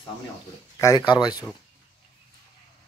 सामने आओ थोड़े। कार्य कार्रवाई शुरू।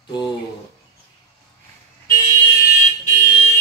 तो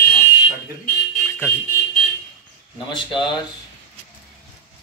हाँ कर दी। कर दी। नमस्कार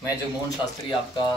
मैं जगमोहन शास्त्री आपका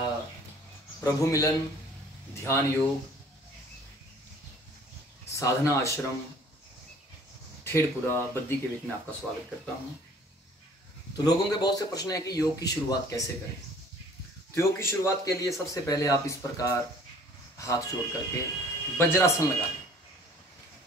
प्रभु मिलन ध्यान योग साधना आश्रम ठेड़पुरा बद्दी के बीच में आपका स्वागत करता हूँ। तो लोगों के बहुत से प्रश्न है कि योग की शुरुआत कैसे करें? तो योग की शुरुआत के लिए सबसे पहले आप इस प्रकार हाथ जोड़ करके वज्रासन लगा लें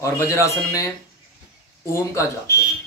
और वज्रासन में ओम का जाप करें।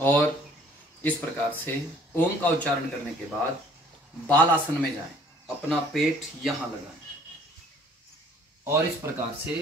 और इस प्रकार से ओम का उच्चारण करने के बाद बाल आसन में जाएँ। अपना पेट यहाँ लगाएँ। और इस प्रकार से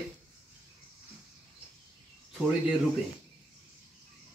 थोड़ी देर रुकें।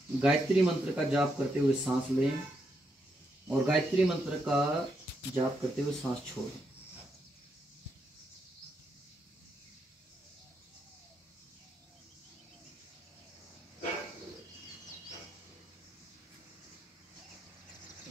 गायत्री मंत्र का जाप करते हुए सांस लें और गायत्री मंत्र का जाप करते हुए सांस छोड़ें।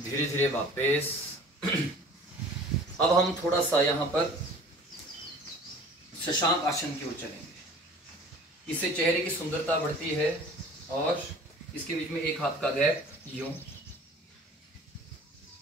धीरे धीरे वापस। अब हम थोड़ा सा यहाँ पर शशांक आसन की ओर चलेंगे। इससे चेहरे की सुंदरता बढ़ती है और इसके बीच में एक हाथ का गैप, यूँ।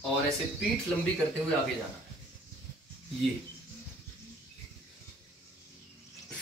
और ऐसे पीठ लंबी करते हुए आगे जाना है। ये।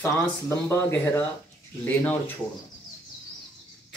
सांस लंबा गहरा लेना और छोड़ना।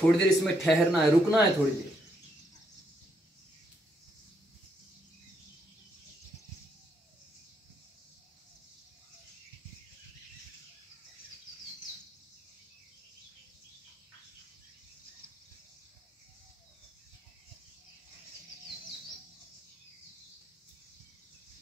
थोड़ी देर इसमें ठहरना है, रुकना है थोड़ी देर।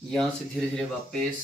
यहाँ से धीरे धीरे वापस।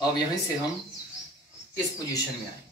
अब यहीं से हम इस पोजीशन में आएँगे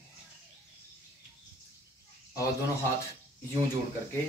और दोनों हाथ यूँ जोड़ करके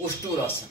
उष्टुरासन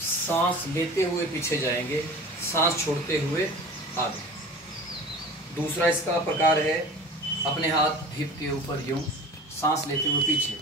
सांस लेते हुए पीछे जाएँगे, सांस छोड़ते हुए आगे। दूसरा इसका प्रकार है, अपने हाथ हिप के ऊपर यूँ सांस लेते हुए पीछे।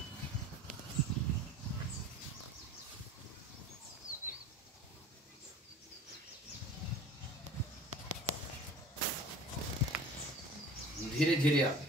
धीरे धीरे आगे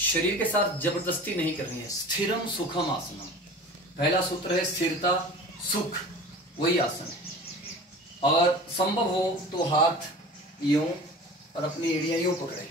शरीर के साथ ज़बरदस्ती नहीं करनी है, स्थिरम सुखम आसनम। पहला सूत्र है, स्थिरता, सुख, वही आसन है। और संभव हो तो हाथ यूँ और अपनी एड़ियाँ यूँ पकड़े।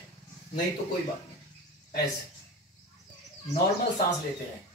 नहीं तो कोई बात नहीं। ऐसे। नॉर्मल सांस लेते हैं।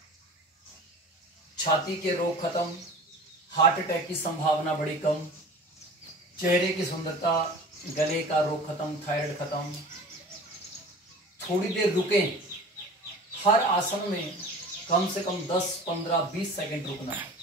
छाती के रोग खत्म हार्ट अटैक की संभावना बड़ी कम चेहरे की सुंदरता गले का रोग खत्म थायराइड खत्म। थोड़ी देर रुकें। हर आसन में कम से कम 10, 15, 20 सेकंड रुकना है।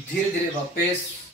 धीरे धीरे वापस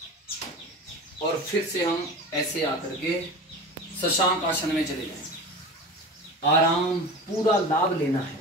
और फिर से हम ऐसे आकर के शशांक आसन में चले जाएँ। आराम, पूरा लाभ लेना है।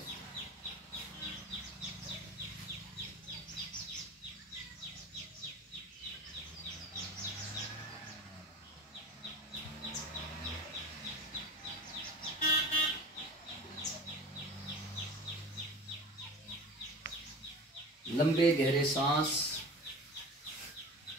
लंबे गहरे सांस।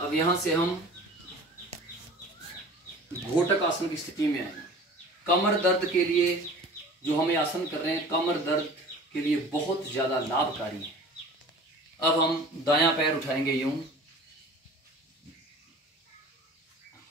अब यहाँ से हम घोटक आसन की स्थिति में आए कमर दर्द के लिए जो हम आसन कर रहे हैं, कमर दर्द के लिए बहुत ज़्यादा लाभकारी है। अब हम दायां पैर उठाएँगे यूँ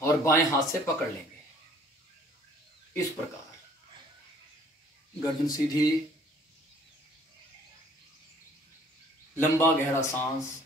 और बाएँ हाथ से पकड़ लेंगे। इस प्रकार। गर्दन सीधी, लंबा गहरा सांस।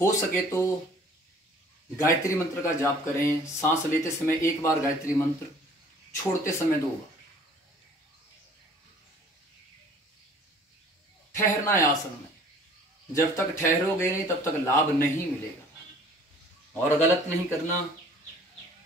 हो सके तो गायत्री मंत्र का जाप करें, सांस लेते समय एक बार गायत्री मंत्र, छोड़ते समय दो बार। ठहरना है आसन में। जब तक ठहरोगे नहीं, तब तक लाभ नहीं मिलेगा। और गलत नहीं करना,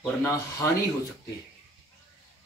वरना हानि हो सकती है।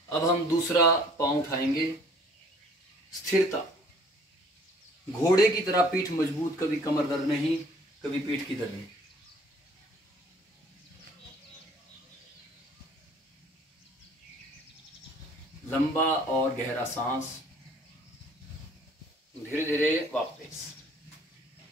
अब हम दूसरा पाँव उठाएँगे। स्थिरता। घोड़े की तरह पीठ मज़बूत, कभी कमर दर्द नहीं, कभी पीठ की दर्द नहीं। लंबा और गहरा सांस धीरे धीरे वापस।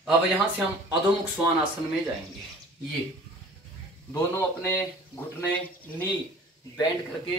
अब यहाँ से हम अधोमुख स्वान आसन में जाएँगे। ये दोनों अपने घुटने, नी बैंड करके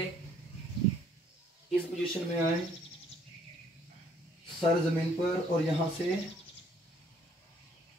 इस पोजीशन में आए। सर ज़मीन पर और यहाँ से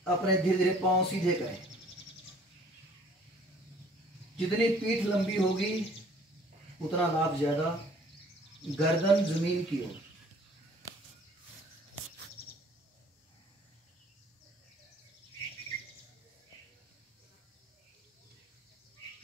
अपने धीरे धीरे पाँव सीधे करें। जितनी पीठ लंबी होगी, उतना लाभ ज़्यादा। गर्दन ज़मीन की ओर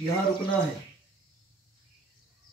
यहाँ रुकना है।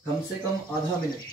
कम से कम आधा मिनट।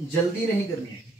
जल्दी नहीं करनी है।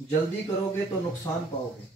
जल्दी करोगे तो नुकसान पाओगे।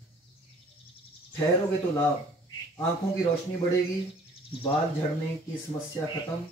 ठहरोगे तो लाभ। आँखों की रोशनी बढ़ेगी। बाल झड़ने की समस्या खत्म।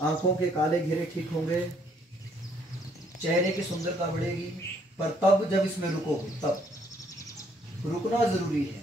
आँखों के काले घेरे ठीक होंगे, चेहरे की सुंदरता बढ़ेगी, पर तब जब इसमें रुकोगे, तब। रुकना ज़रूरी है,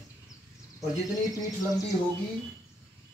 और जितनी पीठ लंबी होगी,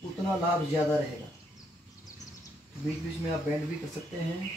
उतना लाभ ज़्यादा रहेगा। बीच बीच में आप बैंड भी कर सकते हैं।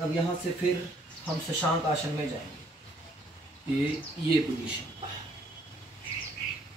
अब यहाँ से फिर हम शशांक आसन में जाएँगे। ये ये पोजीशन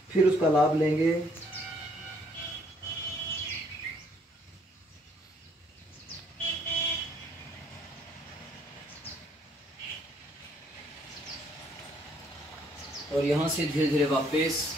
फिर उसका लाभ लेंगे। और यहाँ से धीरे धीरे वापस।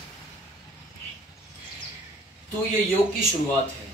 तो ये योग की शुरुआत है।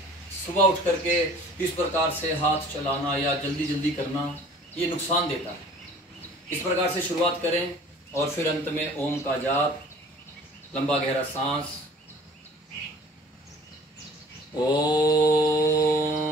सुबह उठ करके इस प्रकार से हाथ चलाना या जल्दी जल्दी करना, ये नुकसान देता है। इस प्रकार से शुरुआत करें और फिर अंत में ओम का जाप, लंबा गहरा सांस। ओम।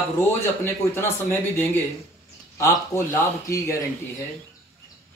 आप रोज अपने को इतना समय भी देंगे, आपको लाभ की गारंटी है।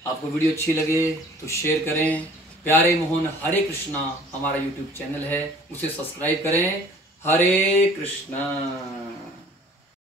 आपको वीडियो अच्छी लगे तो शेयर करें। प्यारे मोहन, हरे कृष्णा हमारा यूट्यूब चैनल है, उसे सब्सक्राइब करें। हरे कृष्णा।